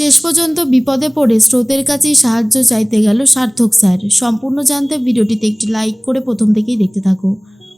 শেষ পর্যন্ত বিপদে পড়ে স্রোতের কাছেই সাহায্য চাইতে গেল সার্থক স্যার। সম্পূর্ণ জানতে ভিডিওটিতে একটি লাইক করে প্রথম থেকেই দেখতে থাকো।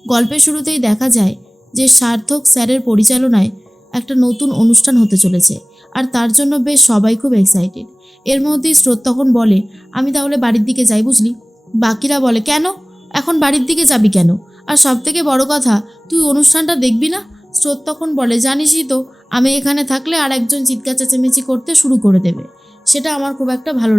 গল্পের শুরুতেই দেখা যায় যে সার্থক স্যারের পরিচালনায় একটা নতুন অনুষ্ঠান হতে চলেছে আর তার জন্য বেশ সবাই খুব এক্সাইটেড এর মধ্যেই স্রোত তখন বলে, আমি তাহলে বাড়ির দিকে যাই বুঝলি? বাকিরা বলে, কেন? এখন বাড়ির দিকে যাবি কেন? আর সব থেকে বড় কথা, তুই অনুষ্ঠানটা দেখবি না? স্রোত তখন বলে, জানিসই তো আমি এখানে থাকলে আর একজন চিৎকার চেঁচামেচি করতে শুরু করে দেবে। সেটা আমার খুব একটা ভালো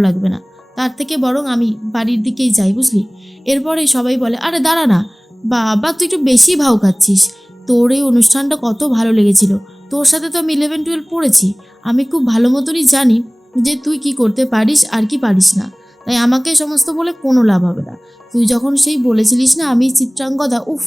লাগবে না। তার থেকে বরং আমি বাড়ির দিকেই যাই, বুঝলি? এরপরেই সবাই বলে, আরে, দাঁড়া না। বাবা, তুই একটু বেশি ভাও খাচ্ছিস। তোর এই অনুষ্ঠানটা কত ভালো লেগেছিল। তোর সাথে তো আমি ইলেভেন টুয়েলভ পড়েছি। আমি খুব ভালো মতনই জানি যে তুই কি করতে পারিস আর কি পারিস না। তাই আমাকে সমস্ত বলে কোনো লাভ হবে না। তুই যখন সেই বলেছিলিস না, আমি চিত্রাঙ্গদা, উফ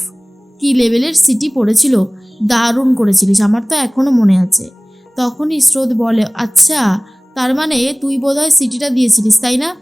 কি লেভেলের সিটি পড়েছিল? দারুণ করেছিলিস, আমার তো এখনও মনে আছে। তখনই স্রোত বলে আচ্ছা তার মানে তুই বোধহয় সিটিটা দিয়েছিলিস, তাই না?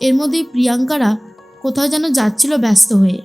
এর মধ্যেই প্রিয়াঙ্কারা কোথাও যেন যাচ্ছিল ব্যস্ত হয়ে।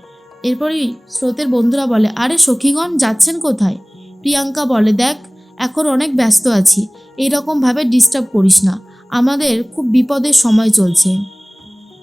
এরপরই স্রোতের বন্ধুরা বলে, আরে সখীগণ, যাচ্ছেন কোথায়? প্রিয়াঙ্কা বলে, দেখ, এখন অনেক ব্যস্ত আছি এইরকমভাবে ডিস্টার্ব করিস না। আমাদের খুব বিপদের সময় চলছে।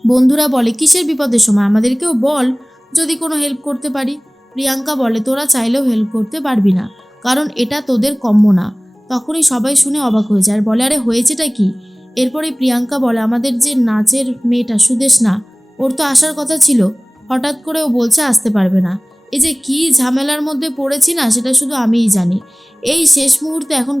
বন্ধুরা বলে, কিসের বিপদের সময়? আমাদেরকেও বল, যদি কোনো হেল্প করতে পারি। প্রিয়াঙ্কা বলে, তোরা চাইলেও হেল্প করতে পারবি না, কারণ এটা তোদের কম্য না। তখনই সবাই শুনে অবাক হয়ে যায়। আর বলে, আরে, হয়েছেটা কি? এরপরে প্রিয়াঙ্কা বলে, আমাদের যে নাচের মেয়েটা সুদেশ না, ওর তো আসার কথা ছিল। হঠাৎ করে ও বলছে আসতে পারবে না। এই যে কী ঝামেলার মধ্যে পড়েছি না, সেটা শুধু আমিই জানি। এই শেষ মুহূর্তে এখন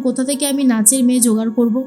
কোথা থেকে আমি নাচের মেয়ে জোগাড় করব?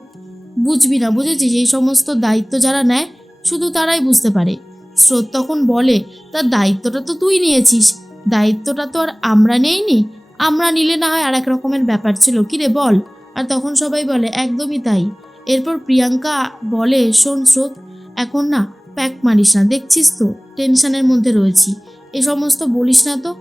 বুঝবি না, বুঝেছিস? এই সমস্ত দায়িত্ব যারা নেয়, শুধু তারাই বুঝতে পারে। স্রোত তখন বলে, তার দায়িত্বটা তো তুই নিয়েছিস। দায়িত্বটা তো আর আমরা নেইনি। আমরা নিলে না হয় আর এক রকমের ব্যাপার ছিল। কি রে বল? আর তখন সবাই বলে, একদমই তাই। এরপর প্রিয়াঙ্কা বলে, শোন স্রোত, এখন না প্যাক মারিস না, দেখছিস তো? টেনশনের মধ্যে রয়েছি। এ সমস্ত বলিস না তো?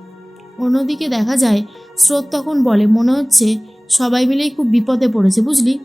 অন্যদিকে দেখা যায়, স্রোত তখন বলে, মনে হচ্ছে সবাই মিলেই খুব বিপদে পড়েছে, বুঝলি?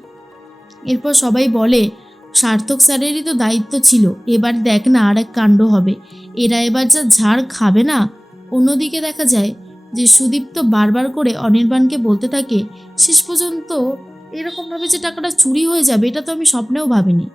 এরপর সবাই বলে, সার্থক স্যারেরই তো দায়িত্ব ছিল। এবার দেখ না আর এক কাণ্ড হবে। এরা এবার যা ঝাড় খাবে না অন্যদিকে দেখা যায় যে সুদীপ্ত বারবার করে অনির্বাণকে বলতে থাকে, শেষ পর্যন্ত এরকমভাবে যে টাকাটা চুরি হয়ে যাবে, এটা তো আমি স্বপ্নেও ভাবিনি।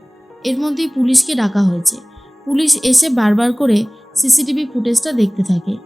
এর মধ্যেই পুলিশকে ডাকা হয়েছে। পুলিশ এসে বারবার করে সিসিটিভি ফুটেজটা দেখতে থাকে।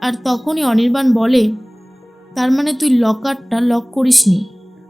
আর তখনই অনির্বাণ বলে, তার মানে তুই লকারটা লক করিসনি?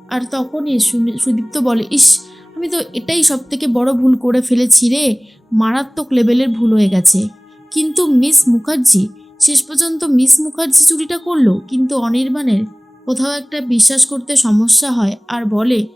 আর তখনই সুদীপ্ত বলে, ইস, আমি তো এটাই সব থেকে বড় ভুল করে ফেলেছি রে, মারাত্মক লেভেলের ভুল হয়ে গেছে। কিন্তু মিস মুখার্জি শেষ পর্যন্ত মিস মুখার্জি চুরিটা করল, কিন্তু অনির্বাণের কোথাও একটা বিশ্বাস করতে সমস্যা হয় আর বলে,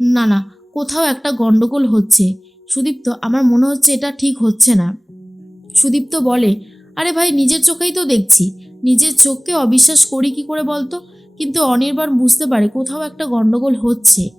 না না, কোথাও একটা গন্ডগোল হচ্ছে। সুদীপ্ত, আমার মনে হচ্ছে এটা ঠিক হচ্ছে না। সুদীপ্ত বলে, আরে ভাই, নিজের চোখেই তো দেখছি। নিজের চোখকে অবিশ্বাস করি কি করে বলতো? কিন্তু অনির্বাণ বুঝতে পারে কোথাও একটা গন্ডগোল হচ্ছে।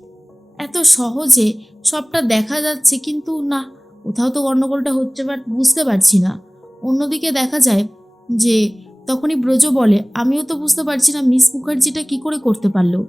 এত সহজে সবটা দেখা যাচ্ছে, কিন্তু না, কোথাও তো গন্ডগোলটা হচ্ছে, বাট বুঝতে পারছি না। অন্যদিকে দেখা যায় যে, তখনই ব্রজ বলে, আমিও তো বুঝতে পারছি না মিস মুখার্জিটা কি করে করতে পারল।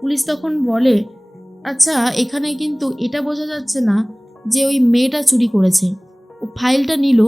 পুলিশ তখন বলে আচ্ছা এখানে কিন্তু এটা বোঝা যাচ্ছে না যে ওই মেয়েটা চুরি করেছে। ও ফাইলটা নিল,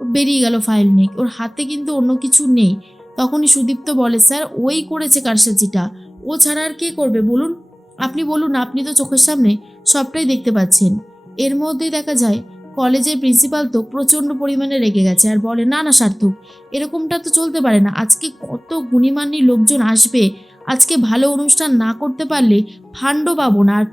ও বেরিয়ে গেল ফাইল নিয়ে। ওর হাতে কিন্তু অন্য কিছু নেই। তখনই সুদীপ্ত বলে, স্যার, ওই করেছে কারসাজিটা। ও ছাড়া আর কে করবে বলুন? আপনি বলুন, আপনি তো চোখের সামনে সবটাই দেখতে পাচ্ছেন। এর মধ্যেই দেখা যায় কলেজের প্রিন্সিপাল তো প্রচণ্ড পরিমাণে রেগে গেছে আর বলে, না না, সার্থক, এরকমটা তো চলতে পারে না। আজকে কত গুণীমান্যী লোকজন আসবে। আজকে ভালো অনুষ্ঠান না করতে পারলে ফান্ডও পাবো না আর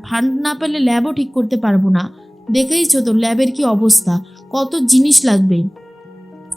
ফান্ড না পেলে ল্যাবও ঠিক করতে পারব না। দেখেইছো তো ল্যাবের কি অবস্থা? কত জিনিস লাগবে।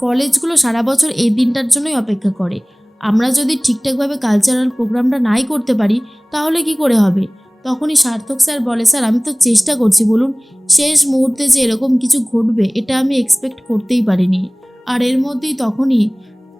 কলেজগুলো সারা বছর এই দিনটার জন্যই অপেক্ষা করে। আমরা যদি ঠিকঠাকভাবে কালচারাল প্রোগ্রামটা নাই করতে পারি, তাহলে কি করে হবে? তখনই সার্থক স্যার বলে, স্যার, আমি তো চেষ্টা করছি, বলুন, শেষ মুহূর্তে যে এরকম কিছু ঘটবে, এটা আমি এক্সপেক্ট করতেই পারিনি। আর এর মধ্যেই তখনই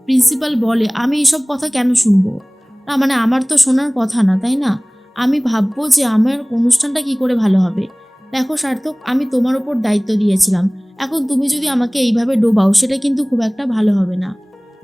প্রিন্সিপাল বলে, আমি এসব কথা কেন শুনব? না মানে আমার তো শোনার কথা না, তাই না? আমি ভাববো যে আমার অনুষ্ঠানটা কি করে ভালো হবে। দেখো সার্থক, আমি তোমার ওপর দায়িত্ব দিয়েছিলাম। এখন তুমি যদি আমাকে এইভাবে ডোবাও, সেটা কিন্তু খুব একটা ভালো হবে না।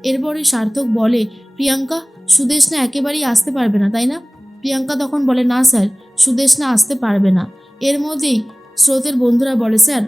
এরপরে সার্থক বলে, প্রিয়াঙ্কা, সুদেশ না একেবারেই আসতে পারবে না, তাই না? প্রিয়াঙ্কা তখন বলে, না স্যার, সুদেশ না আসতে পারবে না। এর মধ্যেই স্রোতের বন্ধুরা বলে, স্যার,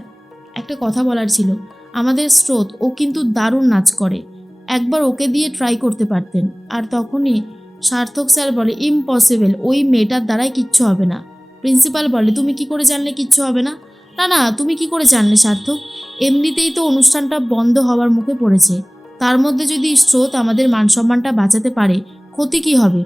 একটা কথা বলার ছিল। আমাদের স্রোত, ও কিন্তু দারুণ নাচ করে। একবার ওকে দিয়ে ট্রাই করতে পারতেন। আর তখনই সার্থক স্যার বলে, ইম্পসিবল, ওই মেয়েটার দ্বারাই কিচ্ছু হবে না। প্রিন্সিপাল বলে, তুমি কি করে জানলে কিচ্ছু হবে না? না না, তুমি কি করে জানলে সার্থক? এমনিতেই তো অনুষ্ঠানটা বন্ধ হওয়ার মুখে পড়েছে। তার মধ্যে যদি স্রোত আমাদের মান সম্মানটা বাঁচাতে পারে, ক্ষতি কি হবে?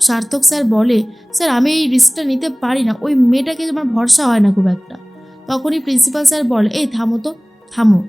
সার্থক স্যার বলে, স্যার, আমি এই রিস্কটা নিতে পারি না। ওই মেয়েটাকে আমার ভরসা হয় না খুব একটা। তখনই প্রিন্সিপাল স্যার বলে, এই থামো তো, থামো।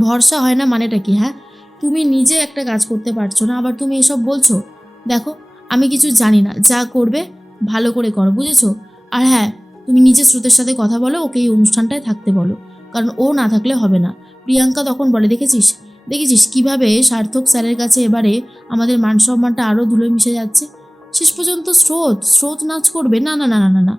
ভরসা হয় না মানেটা কি হ্যাঁ? তুমি নিজে একটা কাজ করতে পারছ না, আবার তুমি এসব বলছো? দেখো, আমি কিছু জানি না। যা করবে, ভালো করে করো, বুঝেছ? আর হ্যাঁ তুমি নিজে স্রোতের সাথে কথা বলো, ওকে এই অনুষ্ঠানটায় থাকতে বলো। কারণ ও না থাকলে হবে না। প্রিয়াঙ্কা তখন বলে, দেখেছিস? দেখেছিস? কীভাবে সার্থক স্যারের কাছে এবারে আমাদের মান সম্মানটা আরও ধুলোয় মিশে যাচ্ছে? শেষ পর্যন্ত স্রোত স্রোত নাচ করবে। না না না না না না।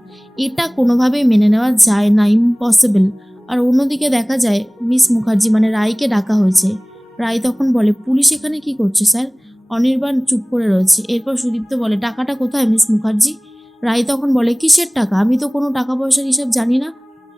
এটা কোনোভাবেই মেনে নেওয়া যায় না ইম্পসিবল আর অন্যদিকে দেখা যায়, মিস মুখার্জি মানে রায়কে ডাকা হয়েছে। রায় তখন বলে, পুলিশ এখানে কি করছে, স্যার? অনির্বাণ চুপ করে রয়েছে। এরপর সুদীপ্ত বলে, টাকাটা কোথায়, মিস মুখার্জি? রায় তখন বলে, কিসের টাকা? আমি তো কোনো টাকা পয়সার হিসাব জানি না।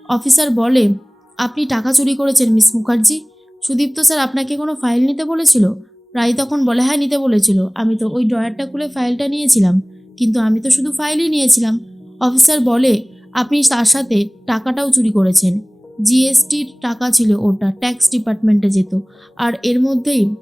অফিসার বলে, আপনি টাকা চুরি করেছেন, মিস মুখার্জি। সুদীপ্ত স্যার, আপনাকে কোনো ফাইল নিতে বলেছিল? রায় তখন বলে হ্যাঁ নিতে বলেছিল। আমি তো ওই ড্রয়ারটা খুলে ফাইলটা নিয়েছিলাম। কিন্তু আমি তো শুধু ফাইলই নিয়েছিলাম। অফিসার বলে, আপনি তার সাথে টাকাটাও চুরি করেছেন। জিএসটির টাকা ছিল ওটা, ট্যাক্স ডিপার্টমেন্টে যেত। আর এর মধ্যেই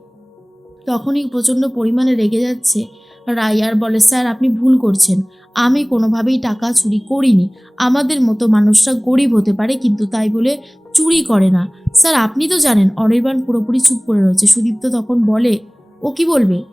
তখনই প্রচণ্ড পরিমাণে রেগে যাচ্ছে রায় আর বলে, স্যার, আপনি ভুল করছেন। আমি কোনোভাবেই টাকা চুরি করিনি। আমাদের মতো মানুষরা গরিব হতে পারে, কিন্তু তাই বলে চুরি করে না। স্যার, আপনি তো জানেন, অনির্বাণ পুরোপুরি চুপ করে রয়েছে। সুদীপ্ত তখন বলে, ও কি বলবে?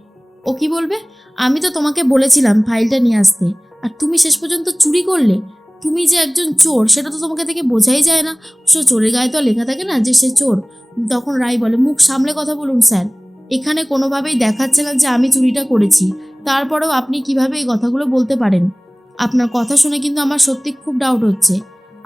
ও কি বলবে? আমি তো তোমাকে বলেছিলাম ফাইলটা নিয়ে আসতে। আর তুমি শেষ পর্যন্ত চুরি করলে? তুমি যে একজন চোর, সেটা তো তোমাকে থেকে বোঝাই যায় না। সো চোরের গায়ে তো লেখা থাকে না যে সে চোর। তখন রায় বলে, মুখ সামলে কথা বলুন, স্যার। এখানে কোনোভাবেই দেখাচ্ছে না যে আমি চুরিটা করেছি। তারপরেও আপনি কীভাবে এই কথাগুলো বলতে পারেন? আপনার কথা শুনে কিন্তু আমার সত্যি খুব ডাউট হচ্ছে।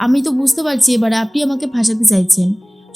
আমি তো বুঝতে পারছি এবারে আপনি আমাকে ফাঁসাতে চাইছেন।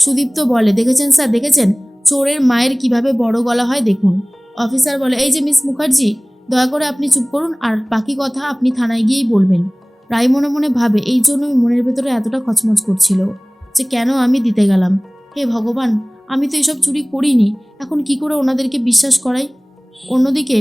সুদীপ্ত বলে, দেখেছেন স্যার, দেখেছেন? চোরের মায়ের কীভাবে বড় গলা হয় দেখুন। অফিসার বলে, এই যে মিস মুখার্জি, দয়া করে আপনি চুপ করুন আর বাকি কথা আপনি থানায় গিয়েই বলবেন। রায় মনে মনে ভাবে, এই জন্যই মনের ভেতরে এতটা খচমচ করছিল যে কেন আমি দিতে গেলাম? হে ভগবান, আমি তো এসব চুরি করিনি, এখন কি করে ওনাদেরকে বিশ্বাস করাই? অন্যদিকে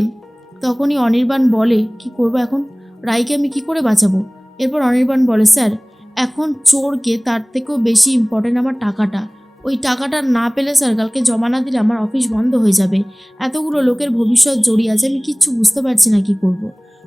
তখনই অনির্বাণ বলে, কি করব এখন? রায়কে আমি কি করে বাঁচাবো? এরপর অনির্বাণ বলে, স্যার এখন চোরকে তার থেকেও বেশি ইম্পর্টেন্ট আমার টাকাটা। ওই টাকাটা না পেলে স্যার কালকে জমা না দিলে আমার অফিস বন্ধ হয়ে যাবে। এতগুলো লোকের ভবিষ্যৎ জড়িয়ে আছে, আমি কিচ্ছু বুঝতে পারছি না কি করব।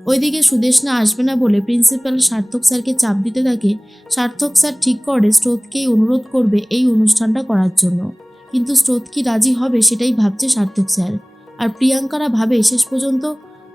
ওইদিকে সুদেশনা আসবে না বলে প্রিন্সিপাল সার্থক স্যারকে চাপ দিতে থাকে। সার্থক স্যার ঠিক করে স্রোতকেই অনুরোধ করবে এই অনুষ্ঠানটা করার জন্য। কিন্তু স্রোত কি রাজি হবে সেটাই ভাবছে সার্থক স্যার আর প্রিয়াঙ্কারা ভাবে শেষ পর্যন্ত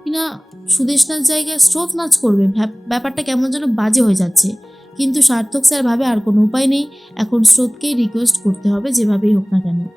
কিনা সুদেশনার জায়গায় স্রোত নাচ করবে। ব্যাপারটা কেমন যেন বাজে হয়ে যাচ্ছে। কিন্তু সার্থক স্যার ভাবে আর কোনো উপায় নেই। এখন স্রোতকেই রিকোয়েস্ট করতে হবে, যেভাবেই হোক না কেন।